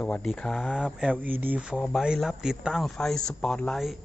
สวัสดีครับ LED for bike รับติดตั้งไฟสปอตไลท์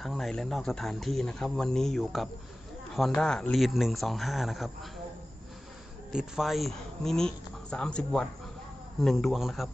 ทั้งในและนอกสถานที่นะครับ วันนี้อยู่กับ Honda Lead 125 นะครับ ติดไฟมินิ 30 วัตต์ 1 ดวงนะครับ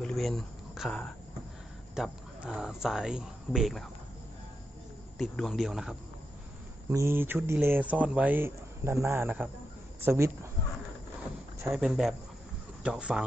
บริเวณขาจับาสายเบรกนะครับ ติดดวงเดียวนะครับ มีชุดดีเลย์ซ่อนไว้ด้านหน้านะครับ สวิตช์ใช้เป็นแบบเจาะฝัง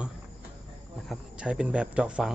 นะครับใช้เป็นแบบเจาะฝัง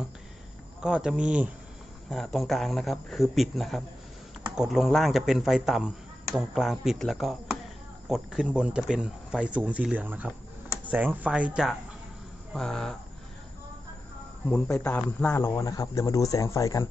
ก็จะมีตรงกลางนะครับคือปิดนะครับ กดลงล่างจะเป็นไฟต่ำตรงกลางปิดแล้วก็กดขึ้นบนจะเป็นไฟสูงสีเหลืองนะครับ แสงไฟจะหมุนไปตามหน้าล้อนะครับ เดี๋ยวมาดูแสงไฟกัน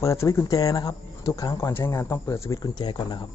เปิดสวิตช์กุญแจนะครับ ทุกครั้งก่อนใช้งานต้องเปิดสวิตช์กุญแจก่อนนะครับ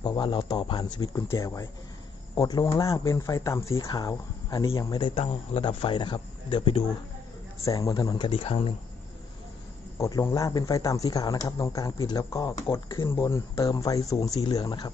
เพราะว่าเราต่อผ่านสวิตช์กุญแจไว้ กดลงล่างเป็นไฟต่ำสีขาว อันนี้ยังไม่ได้ตั้งระดับไฟนะครับ เดี๋ยวไปดูแสงบนถนนกันอีกครั้งหนึ่ง กดลงล่างเป็นไฟต่ำสีขาวนะครับ ตรงกลางปิดแล้วก็กดขึ้นบนเติมไฟสูงสีเหลืองนะครับ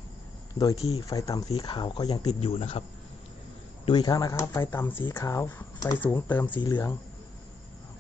โดยที่ไฟต่ำสีขาวก็ยังติดอยู่นะครับ ดูอีกครั้งนะครับ ไฟต่ำสีขาว ไฟสูงเติมสีเหลือง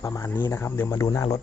ประมาณนี้นะครับ เดี๋ยวมาดูหน้ารถ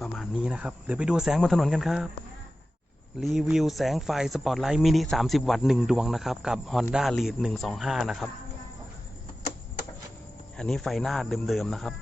ประมาณนี้นะครับ เดี๋ยวไปดูแสงบนถนนกันครับ รีวิวแสงไฟสปอตไลท์มินิ 30 วัตต์1ดวงนะครับ กับ Honda Lead 125 นะครับ อันนี้ไฟหน้าเดิมๆนะครับ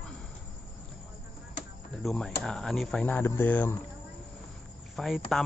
เดี๋ยวดูใหม่ อะ อันนี้ไฟหน้าเดิมๆ ไฟต่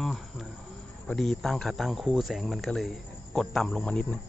ำพอดีตั้งขาตั้งคู่แสงมันก็เลยกดต่ำลงมานิดนึง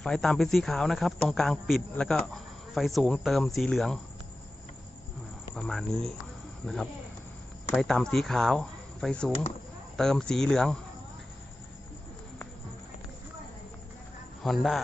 ไฟต่ำเป็นสีขาวนะครับ ตรงกลางปิดแล้วก็ไฟสูงเติมสีเหลือง ประมาณนี้นะครับ ไฟต่ำสีขาว ไฟสูง เติมสีเหลือง Honda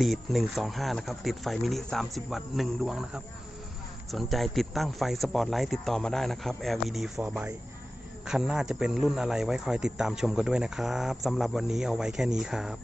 Lead 125 นะครับ ติดไฟมินิ 30 วัตต์ 1 ดวงนะครับ สนใจติดตั้งไฟสปอตไลท์ติดต่อมาได้นะครับ LED for bike คันหน้าจะเป็นรุ่นอะไรไว้คอยติดตามชมกันด้วยนะครับสำหรับวันนี้เอาไว้แค่นี้ครับ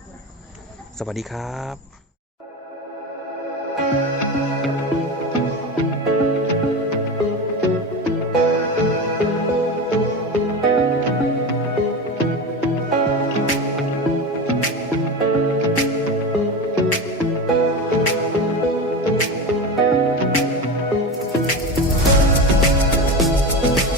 สวัสดีครับ